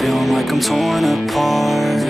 feeling like I'm torn apart.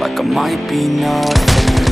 Like I might be nothing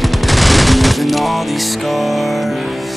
Leaving all these scars.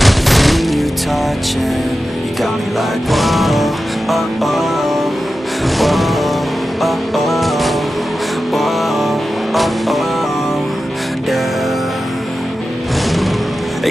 Everything you touch and You got me like whoa, oh, oh Whoa, oh, oh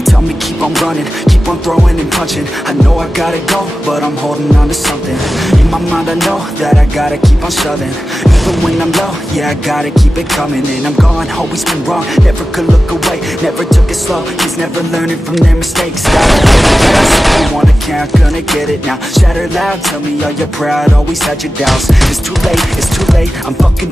they tell me keep on running, keep on throwing and punching. I know I gotta go, but I'm holding on to something. In my mind I know that I gotta keep on shoving. Even when I'm low, yeah I gotta keep it coming. And I'm gone, always been wrong, never could look away Never took it slow, kids never learning from their mistakes. Gotta you wanna count, gonna get it now. Shatter loud, tell me are you proud, always had your doubts. It's too late, it's too late, I'm fucking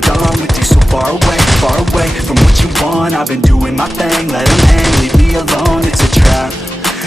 done with you So far away, far away from what you want. I've been doing my thing, let them hang, leave me alone. It's a trap,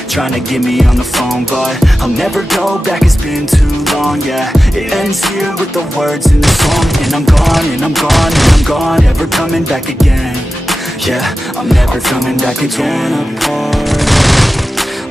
trying to get me on the phone But I'll never go back, it's been too long, yeah. It ends here with the words in the song. And I'm gone, and I'm gone, and I'm gone. Never coming back again, yeah I'm never coming back again. Apart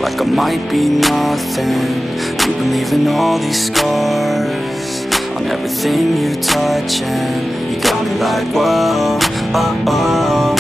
like I might be nothing. You've been leaving all these scars On everything you touch and You got me like whoa, oh, oh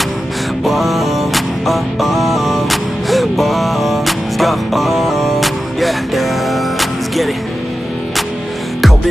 Whoa,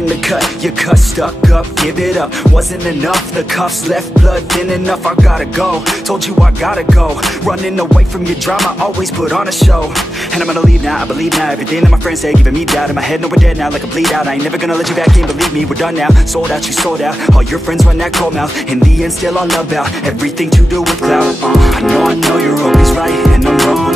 in the cut, your cut stuck up, give it up. Wasn't enough, the cuffs left blood thin enough. I gotta go, told you I gotta go. Running away from your drama, always put on a show. And I'm gonna leave now, I believe now. Everything that my friends say, giving me doubt. In my head, no we're dead now, like a bleed out. I ain't never gonna let you back in, believe me, we're done now. Sold out, you sold out, all your friends run that cold mouth. In the end, still all about Everything to do with clout. Uh, I know, I know you're always right, and I'm wrong,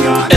uh.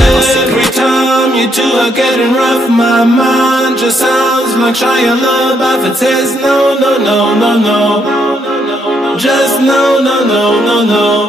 Are getting rough. My mind just sounds like Shia LaBeouf. It says no, no, no, no, no. Just no, no, no, no, no.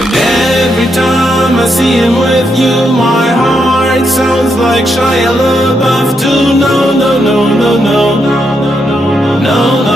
And every time I see him with you, my heart sounds like Shia LaBeouf too. No, no, no, no, no, no, no, no. No,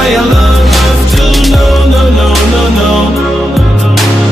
fire love, enough to know, no, no, no, no,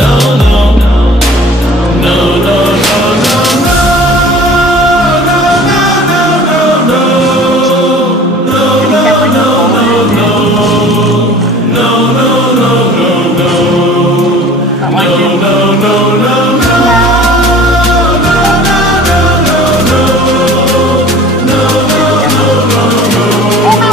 no, no, no, no, no, no, no, no, no, no, no, no